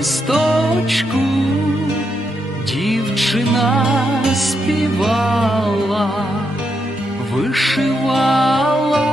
місточку дівчина співала, вишивала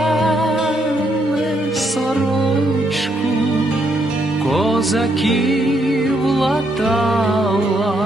сорочку, козаків латала,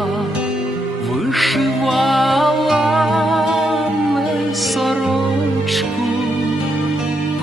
вишивала не сорочку,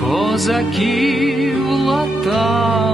козаків латала,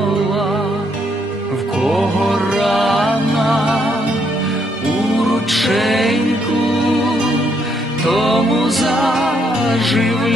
заживляла,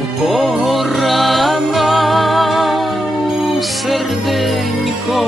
в кого рана у серденько,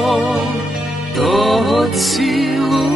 того цілувала,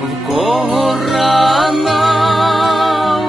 в кого рана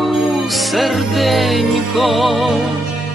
у серденько,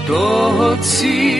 того цілувала.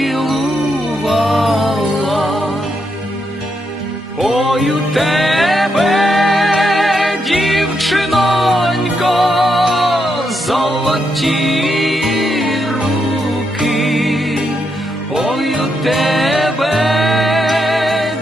У тебе,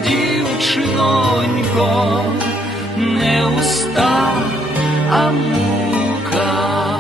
дівчинонько, не уста, а мука,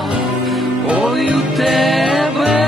ой у тебе,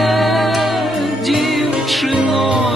дівчинонько,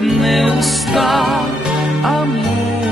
не уста, а мука.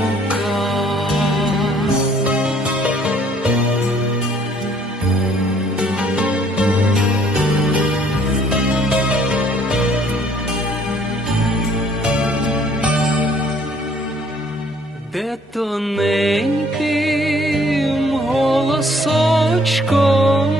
Голосочком,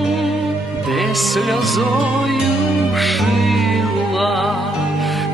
де сльозою шила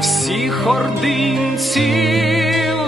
всіх ординців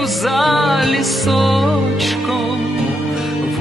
за лісочком,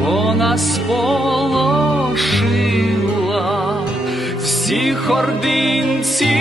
вона сполошила всіх ординців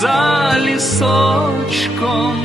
за лісочком,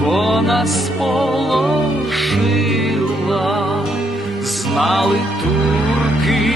вона сполошила, знали турки,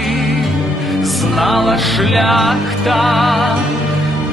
знала шляхта,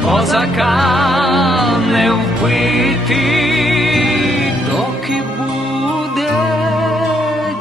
козака не вбити, доки буде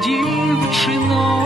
дівчинонька,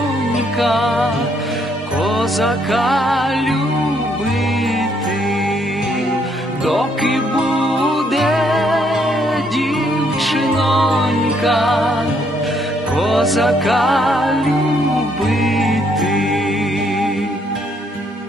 козака любити, доки буде дівчинонька, козака любити.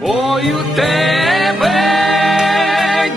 Ой у тебе,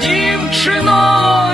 дівчинонько,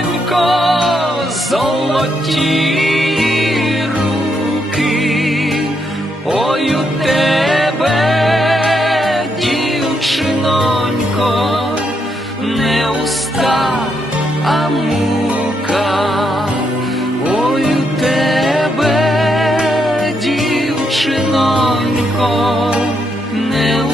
золоті